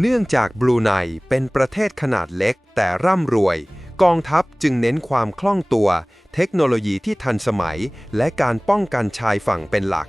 เนื่องจากบรูไนเป็นประเทศขนาดเล็กแต่ร่ำรวย กองทัพจึงเน้นความคล่องตัว เทคโนโลยีที่ทันสมัย และการป้องกันชายฝั่งเป็นหลัก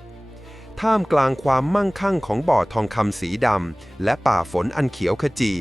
ท่ามกลางความมั่งคั่งของบ่อทองคำสีดำและป่าฝนอันเขียวขจี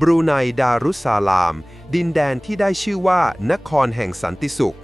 บรูไนดารุสซาลาม ดินแดนที่ได้ชื่อว่านครแห่งสันติสุข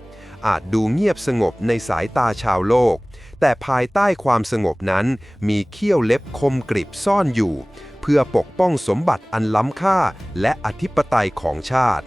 อาจดูเงียบสงบในสายตาชาวโลก แต่ภายใต้ความสงบนั้นมีเขี้ยวเล็บคมกริบซ่อนอยู่ เพื่อปกป้องสมบัติอันล้ำค่าและอธิปไตยของชาติ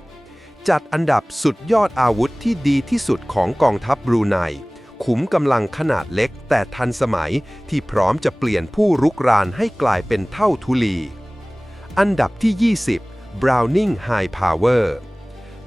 จัดอันดับสุดยอดอาวุธที่ดีที่สุดของกองทัพบรูไนขุมกำลังขนาดเล็กแต่ทันสมัยที่พร้อมจะเปลี่ยนผู้รุกรานให้กลายเป็นเท่าทุลี อันดับที่ 20 Browning High Power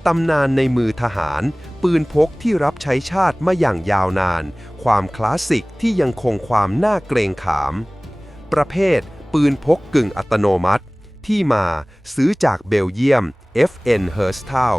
ตำนานในมือทหาร ปืนพกที่รับใช้ชาติมาอย่างยาวนาน ความคลาสสิกที่ยังคงความน่าเกรงขาม ประเภท ปืนพกกึ่งอัตโนมัติ ที่มาซื้อจากเบลเยียม FN h e r s t a l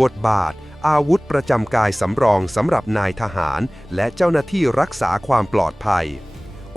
บทบาท อาวุธประจำกายสำรองสำหรับนายทหาร และเจ้าหน้าที่รักษาความปลอดภัย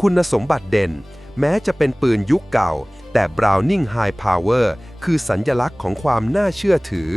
คุณสมบัติเด่น แม้จะเป็นปืนยุคเก่า แต่ Browning High Power คือสัญญลักษณ์ของความน่าเชื่อถือ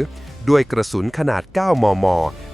ด้วยกระสุนขนาด 9 มม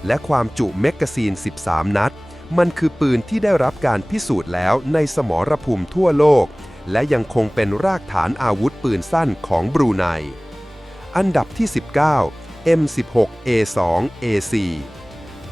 และความจุแมกกาซีน 13 นัด มันคือปืนที่ได้รับการพิสูจน์แล้วในสมรภูมิทั่วโลก และยังคงเป็นรากฐานอาวุธปืนสั้นของบรูไน อันดับที่ 19 M16A2 AC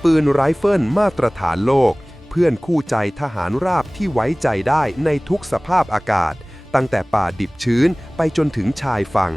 ปืนไรเฟิลมาตรฐานโลก เพื่อนคู่ใจทหารราบที่ไว้ใจได้ในทุกสภาพอากาศ ตั้งแต่ป่าดิบชื้นไปจนถึงชายฝั่ง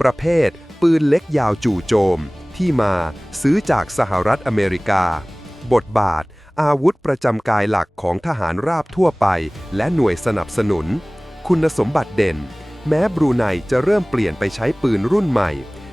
ประเภท ปืนเล็กยาวจู่โจม ที่มาซื้อจากสหรัฐอเมริกา บทบาทอาวุธประจำกายหลักของทหารราบทั่วไป และหน่วยสนับสนุน คุณสมบัติเด่น แม้บรูไนจะเริ่มเปลี่ยนไปใช้ปืนรุ่นใหม่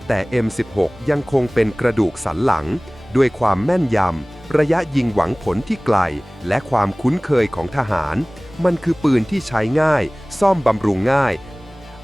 แต่ M16 ยังคงเป็นกระดูกสันหลัง ด้วยความแม่นยำ ระยะยิงหวังผลที่ไกล และความคุ้นเคยของทหาร มันคือปืนที่ใช้ง่าย ซ่อมบำรุงง่าย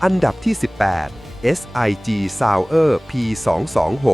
อันดับที่ 18 SIG Sauer P226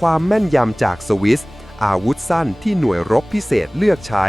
ความแม่นยำจากสวิส อาวุธสั้นที่หน่วยรบพิเศษเลือกใช้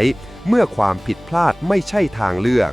เมื่อความผิดพลาดไม่ใช่ทางเลือก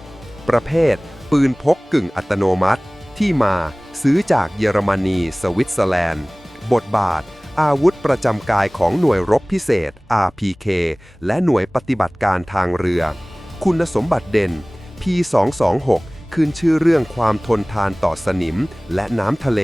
ประเภท ปืนพกกึ่งอัตโนมัติ ที่มาซื้อจากเยอรมนี สวิตเซอร์แลนด์ บทบาท อาวุธประจำกายของหน่วยรบพิเศษ RPK และหน่วยปฏิบัติการทางเรือ คุณสมบัติเด่น P226 ขึ้นชื่อเรื่องความทนทานต่อสนิมและน้ำทะเล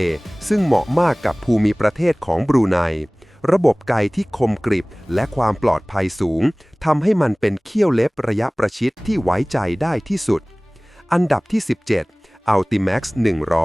ซึ่งเหมาะมากกับภูมิประเทศของบรูไน ระบบไกที่คมกริบและความปลอดภัยสูงทำให้มันเป็นเขี้ยวเล็บระยะประชิดที่ไว้ใจได้ที่สุด อันดับที่ 17 Ultimax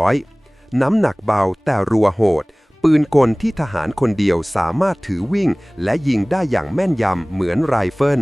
100 น้ำหนักเบาแต่รัวโหด ปืนกลที่ทหารคนเดียวสามารถถือวิ่ง และยิงได้อย่างแม่นยำเหมือนไรเฟิล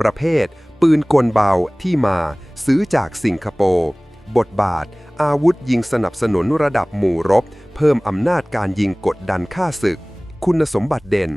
ประเภท ปืนกลเบาที่มา ซื้อจากสิงคโปร์ บทบาท อาวุธยิงสนับสนุนระดับหมู่รบ เพิ่มอำนาจการยิงกดดันค่าศึก คุณสมบัติเด่น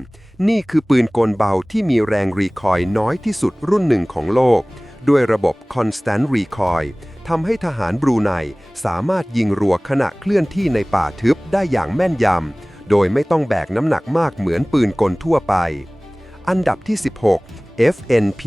นี่คือปืนกลเบาที่มีแรงรีคอยน้อยที่สุดรุ่นหนึ่งของโลก ด้วยระบบ Constant Recoil ทำให้ทหารบรูไนสามารถยิงรัวขณะเคลื่อนที่ในป่าทึบได้อย่างแม่นยำ โดยไม่ต้องแบกน้ำหนักมากเหมือนปืนกลทั่วไป อันดับที่ 16 FNP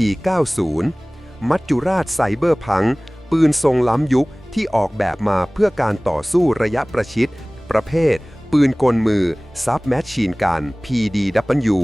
90มัจจุราชไซเบอร์พัง ปืนทรงล้ำยุคที่ออกแบบมาเพื่อการต่อสู้ระยะประชิด ประเภท ปืนกลมือซับแมชชีนกัน PDW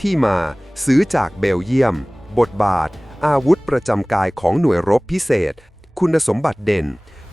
ที่มาซื้อจากเบลเยียม บทบาท อาวุธประจำกายของหน่วยรบพิเศษ คุณสมบัติเด่น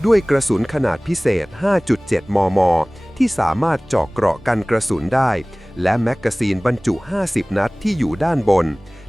ด้วยกระสุนขนาดพิเศษ 5.7 มม ที่สามารถเจาะเกราะกันกระสุนได้ และแมกกาซีนบรรจุ 50 นัดที่อยู่ด้านบน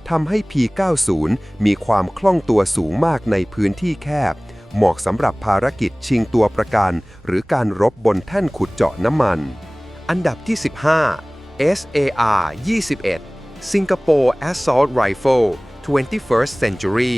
ทำให้ P90 มีความคล่องตัวสูงมากในพื้นที่แคบ เหมาะสำหรับภารกิจชิงตัวประกัน หรือการรบบนแท่นขุดเจาะน้ำมัน อันดับที่ 15 SAR 21 Singapore Assault Rifle 21st Century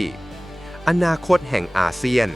อนาคตแห่งอาเซียน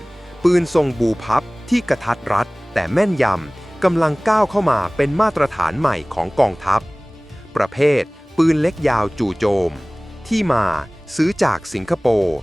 ปืนทรงบูพับที่กระทัดรัด แต่แม่นยำกำลังก้าวเข้ามาเป็นมาตรฐานใหม่ของกองทัพ ประเภท ปืนเล็กยาวจู่โจม ที่มาซื้อจากสิงคโปร์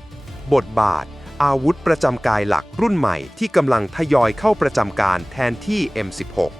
บทบาท อาวุธประจำกายหลักรุ่นใหม่ที่กำลังทยอยเข้าประจำการแทนที่ M16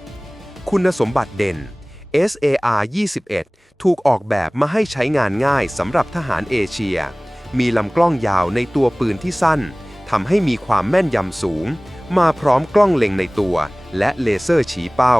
คุณสมบัติเด่น SAR 21 ถูกออกแบบมาให้ใช้งานง่ายสำหรับทหารเอเชีย มีลำกล้องยาวในตัวปืนที่สั้นทำให้มีความแม่นยำสูง มาพร้อมกล้องเล็งในตัว และเลเซอร์ฉีเป้า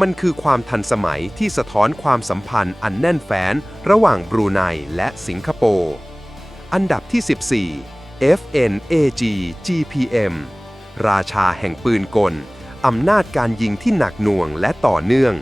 มันคือความทันสมัยที่สะท้อนความสัมพันธ์อันแน่นแฟ้นระหว่างบรูไนและสิงคโปร์ อันดับที่ 14 FNAG GPM ราชาแห่งปืนกล อำนาจการยิงที่หนักหน่วงและต่อเนื่อง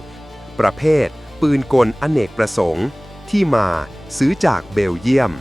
ประเภท ปืนกลอเนกประสงค์ ที่มาซื้อจากเบลเยียม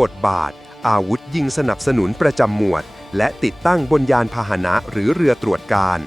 บทบาท อาวุธยิงสนับสนุนประจำหมวด และติดตั้งบนยานพาหนะหรือเรือตรวจการ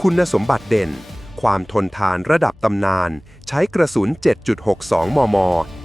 คุณสมบัติเด่น ความทนทานระดับตำนาน ใช้กระสุน 7.62 มม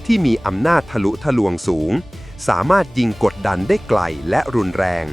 ที่มีอำนาจทะลุทะลวงสูง สามารถยิงกดดันได้ไกลและรุนแรง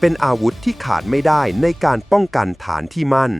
เป็นอาวุธที่ขาดไม่ได้ในการป้องกันฐานที่มั่น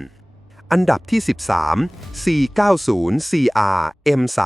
อันดับที่ 13 490 CR M3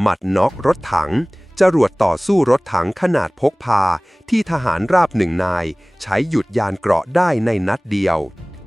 หมัดน็อกรถถัง จรวดต่อสู้รถถังขนาดพกพา ที่ทหารราบหนึ่งนาย ใช้หยุดยานเกราะได้ในนัดเดียว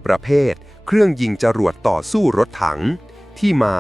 ประเภท เครื่องยิงจรวดต่อสู้รถถัง ที่มา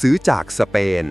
ซื้อจากสเปน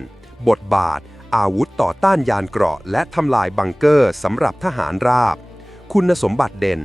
บทบาท อาวุธต่อต้านยานเกราะ และทำลายบังเกอร์สำหรับทหารราบ คุณสมบัติเด่น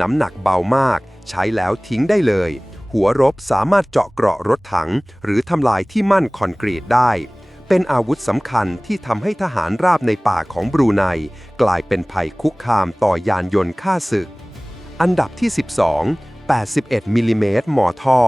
น้ำหนักเบามาก ใช้แล้วทิ้งได้เลย หัวรบสามารถเจาะเกราะรถถัง หรือทำลายที่มั่นคอนกรีตได้ เป็นอาวุธสำคัญที่ทำให้ทหารราบในป่าของบรูไน กลายเป็นภัยคุกคามต่อยานยนต์ฆ่าศึก อันดับที่ 12 81มิลลิเมตรมอท่อ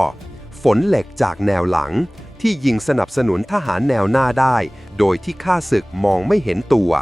ฝนเหล็กจากแนวหลัง ที่ยิงสนับสนุนทหารแนวหน้าได้ โดยที่ฆ่าศึกมองไม่เห็นตัว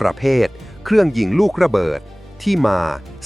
ประเภท เครื่องยิงลูกระเบิด ที่มา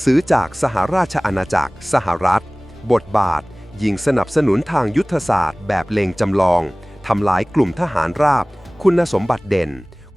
ซื้อจากสหราชอาณาจักรสหรัฐ บทบาท ยิงสนับสนุนทางยุทธศาสตร์แบบเลงจำลองทำลายกลุ่มทหารราบ คุณสมบัติเด่น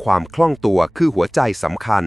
ความคล่องตัวคือหัวใจสำคัญ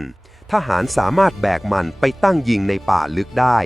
ทหารสามารถแบกมันไปตั้งยิงในป่าลึกได้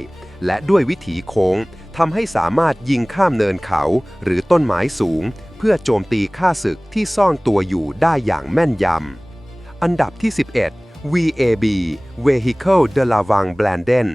และด้วยวิถีโค้งทำให้สามารถยิงข้ามเนินเขาหรือต้นไม้สูง เพื่อโจมตีข้าศึกที่ซ่อนตัวอยู่ได้อย่างแม่นยำ อันดับที่ 11 VAB Vehicle de la v a n g b l a n d e n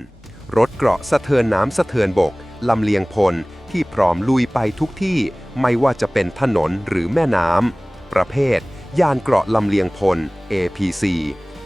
รถเกราะสะเทินน้ำสะเทินบกลำเลียงพลที่พร้อมลุยไปทุกที่ไม่ว่าจะเป็นถนนหรือแม่น้ำ ประเภท ยานเกราะลำเลียงพล APC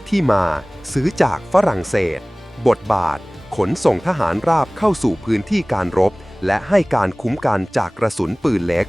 ที่มาซื้อจากฝรั่งเศส บทบาท ขนส่งทหารราบเข้าสู่พื้นที่การรบ และให้การคุ้มกันจากกระสุนปืนเล็ก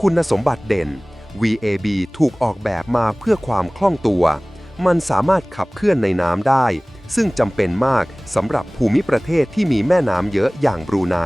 คุณสมบัติเด่น VAB ถูกออกแบบมาเพื่อความคล่องตัว มันสามารถขับเคลื่อนในน้ำได้ ซึ่งจำเป็นมากสำหรับภูมิประเทศที่มีแม่น้ำเยอะอย่างบรูไน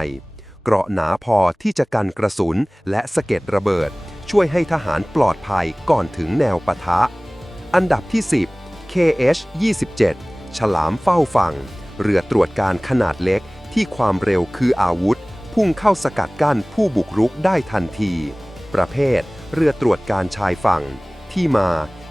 เกราะหนาพอที่จะกันกระสุนและสะเก็ดระเบิด ช่วยให้ทหารปลอดภัยก่อนถึงแนวปะทะ อันดับที่ 10 KH 27 ฉลามเฝ้าฝั่ง เรือตรวจการขนาดเล็กที่ความเร็วคืออาวุธ พุ่งเข้าสกัดกั้นผู้บุกรุกได้ทันที ประเภท เรือตรวจการชายฝั่ง ที่มา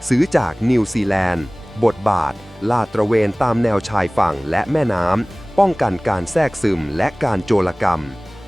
ซื้อจากนิวซีแลนด์ บทบาท ลาดตระเวนตามแนวชายฝั่งและแม่น้ำป้องกันการแทรกซึมและการโจรกรรม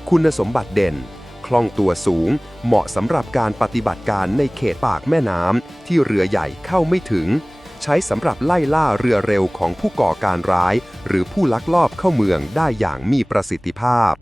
คุณสมบัติเด่น คล่องตัวสูง เหมาะสำหรับการปฏิบัติการในเขตปากแม่น้ำที่เรือใหญ่เข้าไม่ถึง ใช้สำหรับไล่ล่าเรือเร็วของผู้ก่อการร้าย หรือผู้ลักลอบเข้าเมืองได้อย่างมีประสิทธิภาพ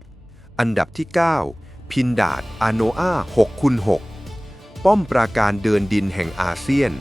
อันดับที่ 9 พินดาดอาโนอา6คูณ6ป้อมปราการเดินดินแห่งอาเซียน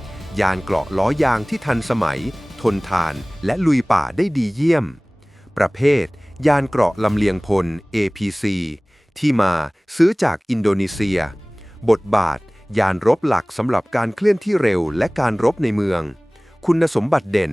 ยานเกราะล้อยางที่ทันสมัย ทนทานและลุยป่าได้ดีเยี่ยม ประเภทยานเกราะลำเลียงพล APC ที่มาซื้อจากอินโดนีเซีย บทบาท ยานรบหลักสำหรับการเคลื่อนที่เร็วและการรบในเมือง คุณสมบัติเด่น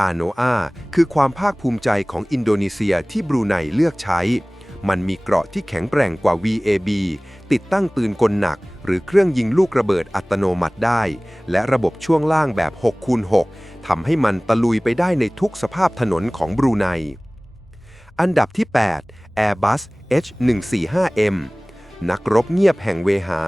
อาโนอาคือความภาคภูมิใจของอินโดนีเซียที่บรูไนเลือกใช้ มันมีเกราะที่แข็งแกร่งกว่า VAB ติดตั้งปืนกลหนัก หรือเครื่องยิงลูกระเบิดอัตโนมัติได้ และระบบช่วงล่างแบบ6คูณ6ทำให้มันตะลุยไปได้ในทุกสภาพถนนของบรูไนอันดับที่ 8 Airbus H145M นักรบเงียบแห่งเวหา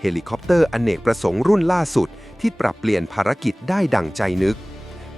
เฮลิคอปเตอร์อเนกประสงค์รุ่นล่าสุด ที่ปรับเปลี่ยนภารกิจได้ดังใจนึก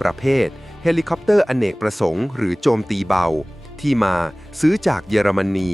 ประเภท เฮลิคอปเตอร์อเนกประสงค์หรือโจมตีเบา ที่มาซื้อจากเยอรมนี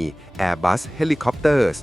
Airbus Helicopters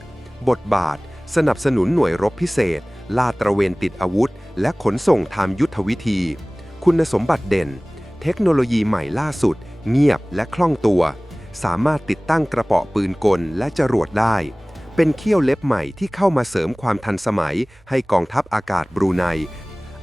บทบาท สนับสนุนหน่วยรบพิเศษ ลาดตระเวนติดอาวุธ และขนส่งทางยุทธวิธี คุณสมบัติเด่น เทคโนโลยีใหม่ล่าสุด เงียบและคล่องตัว สามารถติดตั้งกระเป๋อปืนกลและจรวดได้ เป็นเขี้ยวเล็บใหม่ที่เข้ามาเสริมความทันสมัยให้กองทัพอากาศบรูไน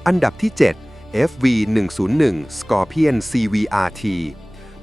อันดับที่ 7 FV 101 Scorpion CVRT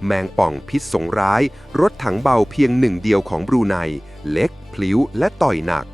แมงป่องพิษสงร้าย รถถังเบาเพียงหนึ่งเดียวของบรูไน เล็ก พลิ้ว และต่อยหนัก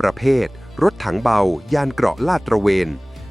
ประเภท รถถังเบา ยานเกราะลาดตระเวน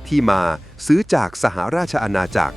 ที่มาซื้อจากสหราชอาณาจักร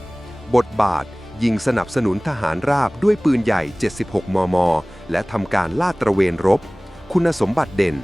บทบาท ยิงสนับสนุนทหารราบด้วยปืนใหญ่ 76 มม และทำการลาดตระเวนรบ คุณสมบัติเด่น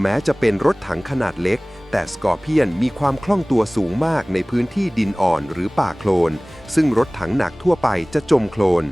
แม้จะเป็นรถถังขนาดเล็ก แต่สกอร์เพียนมีความคล่องตัวสูงมากในพื้นที่ดินอ่อนหรือป่าโคลน ซึ่งรถถังหนักทั่วไปจะจมโคลน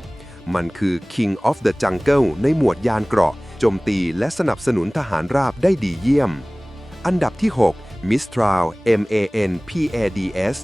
มันคือ King of the Jungle ในหมวดยานเกราะโจมตีและสนับสนุนทหารราบได้ดีเยี่ยม อันดับที่ 6 Mistral MAN PADS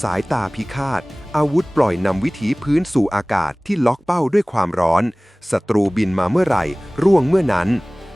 สายตาพิฆาต อาวุธปล่อยนำวิถีพื้นสู่อากาศที่ล็อกเป้าด้วยความร้อน ศัตรูบินมาเมื่อไหร่ ร่วงเมื่อนั้น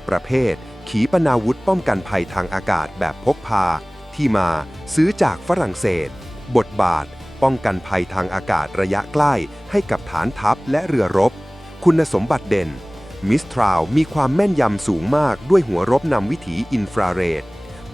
ประเภท ขีปนาวุธป้องกันภัยทางอากาศแบบพกพา ที่มาซื้อจากฝรั่งเศส บทบาท ป้องกันภัยทางอากาศระยะใกล้ให้กับฐานทัพและเรือรบ คุณสมบัติเด่น มิสทราวมีความแม่นยำสูงมากด้วยหัวรบนำวิถีอินฟราเรด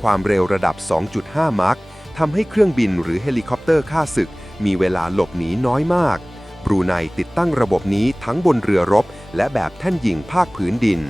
ความเร็วระดับ 2.5 มัค ทำให้เครื่องบินหรือเฮลิคอปเตอร์ฆ่าศึก มีเวลาหลบหนีน้อยมาก บรูไนติดตั้งระบบนี้ทั้งบนเรือรบ และแบบแท่นยิงภาคพื้นดิน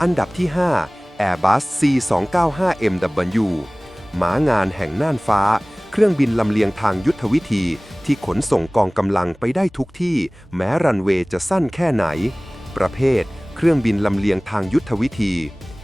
อันดับที่ 5 Airbus C295MW หมางานแห่งน่านฟ้า เครื่องบินลำเลียงทางยุทธวิธี ที่ขนส่งกองกำลังไปได้ทุกที่ แม้รันเวย์จะสั้นแค่ไหน ประเภท เครื่องบินลำเลียงทางยุทธวิธี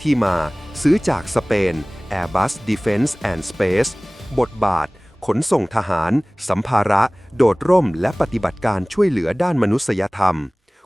ที่มาซื้อจากสเปน Airbus Defence and Space บทบาท ขนส่งทหาร สัมภาระ โดดร่ม และปฏิบัติการช่วยเหลือด้านมนุษยธรรม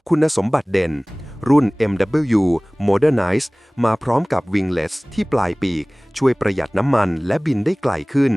คุณสมบัติเด่น รุ่น MW Modernize มาพร้อมกับ Winglets ที่ปลายปีก ช่วยประหยัดน้ำมันและบินได้ไกลขึ้น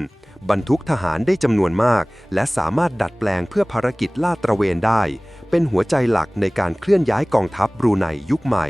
บรรทุกทหารได้จำนวนมาก และสามารถดัดแปลงเพื่อภารกิจลาดตระเวนได้ เป็นหัวใจหลักในการเคลื่อนย้ายกองทัพบรูไนยุคใหม่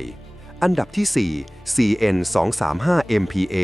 อันดับที่ 4 CN 235 MPA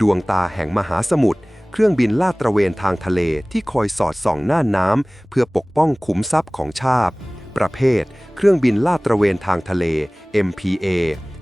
ดวงตาแห่งมหาสมุทร เครื่องบินลาดตระเวนทางทะเลที่คอยสอดส่องหน่านน้ำเพื่อปกป้องขุมทรัพย์ของชาติ ประเภท เครื่องบินลาดตระเวนทางทะเล MPA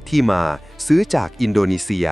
ที่มาซื้อจากอินโดนีเซีย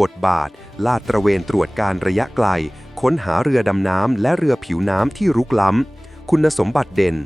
บทบาท ลาดตระเวนตรวจการระยะไกล ค้นหาเรือดำน้ำและเรือผิวน้ำที่รุกล้ำ คุณสมบัติเด่น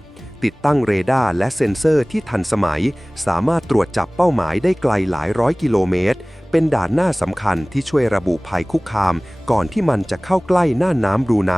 ติดตั้งเรดาร์และเซ็นเซอร์ที่ทันสมัย สามารถตรวจจับเป้าหมายได้ไกลหลายร้อยกิโลเมตร เป็นด่านหน้าสำคัญที่ช่วยระบุภัยคุกคาม ก่อนที่มันจะเข้าใกล้หน้าน้ำบรูไน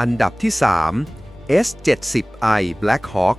อันดับที่ 3 S-70I Black Hawk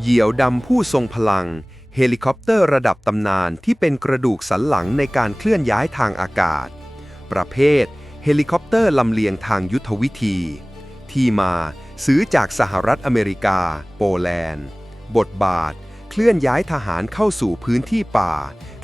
เหยี่ยวดำผู้ทรงพลัง เฮลิคอปเตอร์ระดับตำนานที่เป็นกระดูกสันหลังในการเคลื่อนย้ายทางอากาศ ประเภท เฮลิคอปเตอร์ลำเลียงทางยุทธวิธี ที่มาซื้อจากสหรัฐอเมริกา โปแลนด์ บทบาท เคลื่อนย้ายทหารเข้าสู่พื้นที่ป่า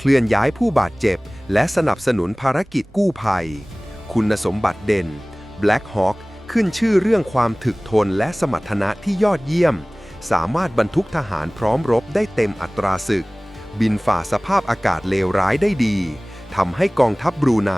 เคลื่อนย้ายผู้บาดเจ็บ และสนับสนุนภารกิจกู้ภัย คุณสมบัติเด่น Black Hawk ขึ้นชื่อเรื่องความถึกทนและสมรรถนะที่ยอดเยี่ยม สามารถบรรทุกทหารพร้อมรบได้เต็มอัตราศึก บินฝ่าสภาพอากาศเลวร้ายได้ดีทำให้กองทัพบรูไน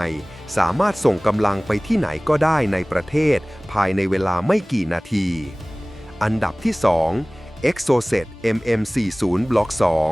สามารถส่งกำลังไปที่ไหนก็ได้ในประเทศ ภายในเวลาไม่กี่นาที อันดับที่ 2 Exocet MM40 Block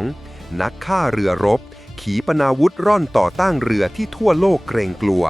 2 นักฆ่าเรือรบ ขีปนาวุธร่อนต่อต้านเรือที่ทั่วโลกเกรงกลัว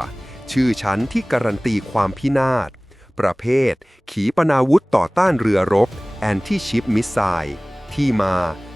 ชื่อชั้นที่การันตีความพินาศ ประเภท ขีปนาวุธต่อต้านเรือรบ Anti-Ship Missile ที่มา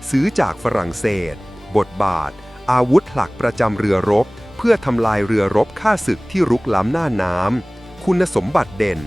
ซื้อจากฝรั่งเศส บทบาท อาวุธหลักประจำเรือรบ เพื่อทำลายเรือรบฆ่าศึกที่รุกล้ำหน้าน้ำคุณสมบัติเด่น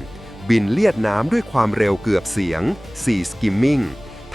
บินเลียดน้ำด้วยความเร็วเกือบเสียง 4 skimming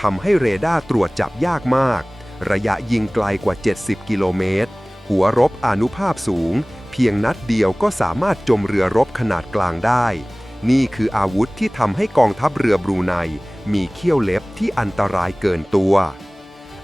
ทำให้เรดาร์ตรวจจับยากมาก ระยะยิงไกลกว่า 70 กิโลเมตร หัวรบอนุภาพสูง เพียงนัดเดียวก็สามารถจมเรือรบขนาดกลางได้ นี่คืออาวุธที่ทำให้กองทัพเรือบรูไน มีเขี้ยวเล็บที่อันตรายเกินตัว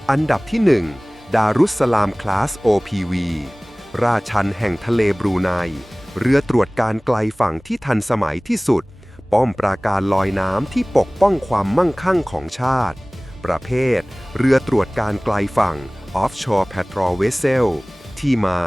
อันดับที่ 1 ดารุสสลามคลาส OPV ราชันแห่งทะเลบรูไน เรือตรวจการไกลฝั่งที่ทันสมัยที่สุด ป้อมปราการลอยน้ำที่ปกป้องความมั่งคั่งของชาติ ประเภท เรือตรวจการไกลฝั่ง Offshore Patrol Vessel ที่มา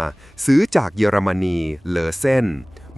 ซื้อจากเยอรมนีเลอเซน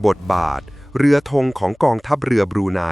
บทบาท เรือธงของกองทัพเรือบรูไน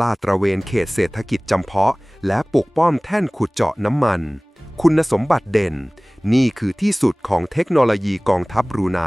ลาดตระเวนเขตเศรษฐกิจจำเพาะ และปกป้อมแท่นขุดเจาะน้ำมัน คุณสมบัติเด่น นี่คือที่สุดของเทคโนโลยีกองทัพบรูไน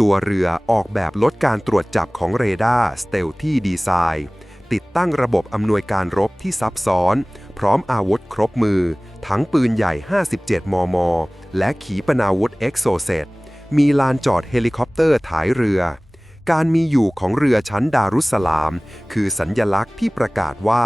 ตัวเรือออกแบบลดการตรวจจับของเรดาร์สเตลที่ดีไซน์ ติดตั้งระบบอำนวยการรบที่ซับซ้อน พร้อมอาวุธครบมือ ทั้งปืนใหญ่ 57 มม และขีปนาวุธเอ็กโซเซตมีลานจอดเฮลิคอปเตอร์ถ่ายเรือ การมีอยู่ของเรือชั้นดารุสสลาม คือสัญญลักษณ์ที่ประกาศว่า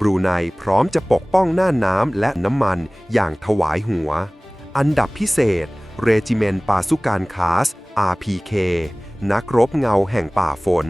บรูไนพร้อมจะปกป้องหน่านน้ำและน้ำมันอย่างถวายหัว อันดับพิเศษ เรจิเมนปาสุการคาส RPK นักรบเงาแห่งป่าฝน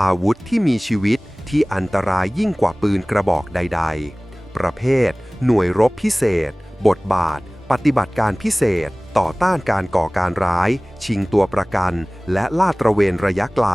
อาวุธที่มีชีวิต ที่อันตรายยิ่งกว่าปืนกระบอกใด ๆ ประเภท หน่วยรบพิเศษ บทบาท ปฏิบัติการพิเศษ ต่อต้านการก่อการร้าย ชิงตัวประกัน และลาดตระเวนระยะไกล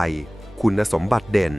คุณสมบัติเด่น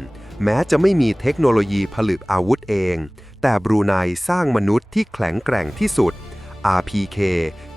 แม้จะไม่มีเทคโนโลยีผลิตอาวุธเอง แต่บรูไนสร้างมนุษย์ที่แข็งแกร่งที่สุด RPK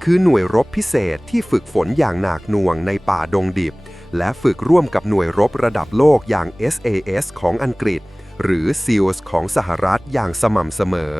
คือหน่วยรบพิเศษที่ฝึกฝนอย่างหนักหน่วงในป่าดงดิบ และฝึกร่วมกับหน่วยรบระดับโลกอย่าง SAS ของอังกฤษ หรือ SEALs ของสหรัฐอย่างสม่ำเสมอ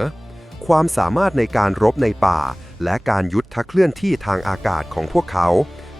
ความสามารถในการรบในป่า และการยุทธเคลื่อนที่ทางอากาศของพวกเขา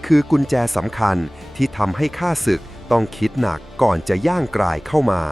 คือกุญแจสำคัญที่ทำให้ข้าศึกต้องคิดหนักก่อนจะย่างกรายเข้ามา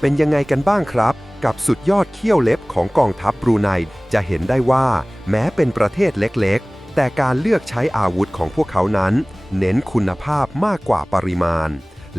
เป็นยังไงกันบ้างครับ กับสุดยอดเขี้ยวเล็บของกองทัพบรูไนจะเห็นได้ว่า แม้เป็นประเทศเล็กๆ แต่การเลือกใช้อาวุธของพวกเขานั้น เน้นคุณภาพมากกว่าปริมาณ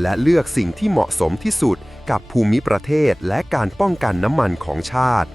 และเลือกสิ่งที่เหมาะสมที่สุด กับภูมิประเทศและการป้องกันน้ำมันของชาติ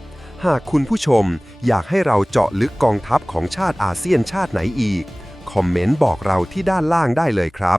หากคุณผู้ชมอยากให้เราเจาะลึกกองทัพของชาติอาเซียนชาติไหนอีก คอมเมนต์บอกเราที่ด้านล่างได้เลยครับ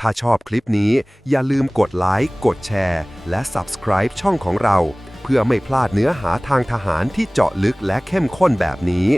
ถ้าชอบคลิปนี้อย่าลืมกดไลค์ กดแชร์ และ Subscribe ช่องของเรา เพื่อไม่พลาดเนื้อหาทางทหารที่เจาะลึกและเข้มข้นแบบนี้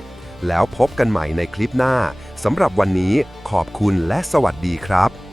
แล้วพบกันใหม่ในคลิปหน้าสำหรับวันนี้ขอบคุณและสวัสดีครับ